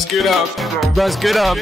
Bust it up, bust it up.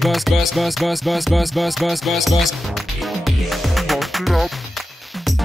Bust, bust, bust, bust, bust, bust, bust, bust, bust, bust.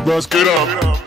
Bust it up.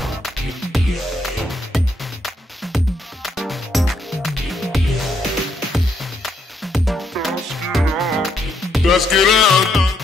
Let's get up.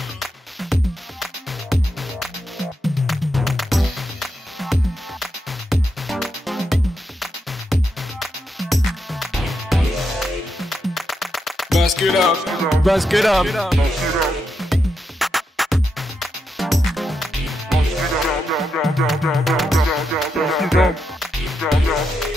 Bust it up, bust it up.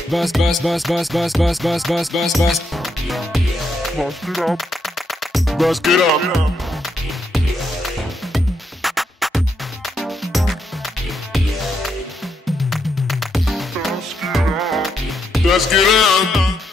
Bust, bust, bust, bust, bust, bust, bust, bust, bust, bust. Bust it up. Let's get up.